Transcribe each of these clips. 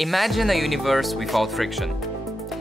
Imagine a universe without friction.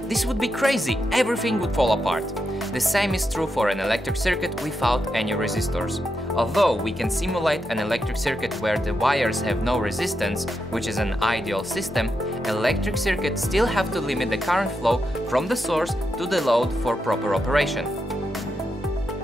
This would be crazy, everything would fall apart. The same is true for an electric circuit without any resistors. Although we can simulate an electric circuit where the wires have no resistance, which is an ideal system, electric circuits still have to limit the current flow from the source to the load for proper operation.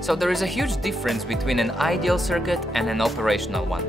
So there is a huge difference between an ideal circuit and an operational one.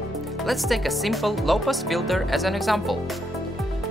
Let's take a simple low-pass filter as an example.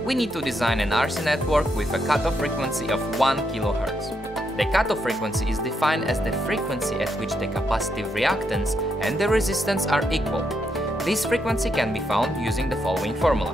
We need to design an RC network with a cutoff frequency of 1 kHz. The cutoff frequency is defined as the frequency at which the capacitive reactance and the resistance are equal. This frequency can be found using the following formula.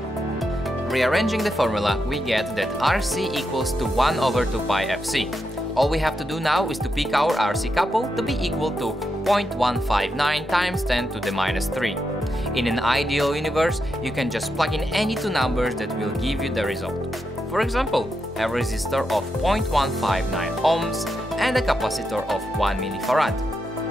Rearranging the formula, we get that RC equals to 1 over 2 pi Fc. All we have to do now is to pick our RC couple to be equal to 0.159 times 10 to the minus 3. In an ideal universe, you can just plug in any two numbers that will give you the result. For example, a resistor of 0.159 ohms and a capacitor of 1 millifarad.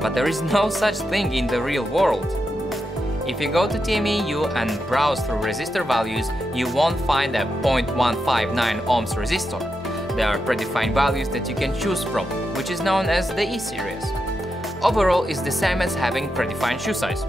But there is no such thing in the real world. If you go to TMEU and browse through resistor values, you won't find a 0.159 ohms resistor. There are predefined values that you can choose from, which is known as the E-series. Overall, it's the same as having predefined shoe size.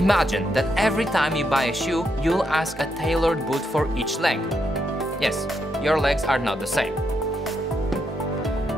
Imagine that every time you buy a shoe, you'll ask a tailored boot for each leg. Yes, your legs are not the same.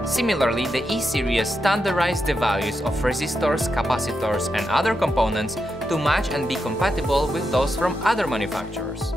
Similarly, the E-Series standardized the values of resistors, capacitors and other components to match and be compatible with those from other manufacturers.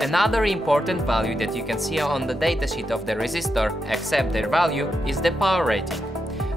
Another important value that you can see on the datasheet of the resistor, except their value, is the power rating.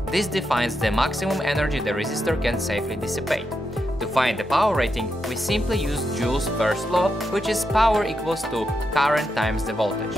This defines the maximum energy the resistor can safely dissipate. To find the power rating, we simply use Joule's first law, which is power equals to current times the voltage.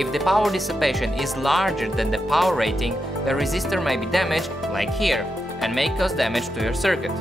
If the power dissipation is larger than the power rating, the resistor may be damaged, like here, and may cause damage to your circuit.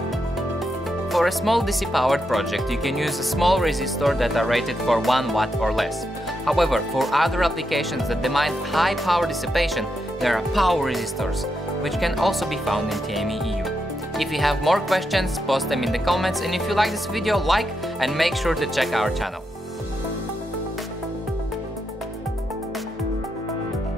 For a small DC-powered project, you can use a small resistor that are rated for 1 watt or less. However, for other applications that demand high power dissipation, there are power resistors, which can also be found in TME EU. If you have more questions, post them in the comments and if you like this video, like and make sure to check our channel.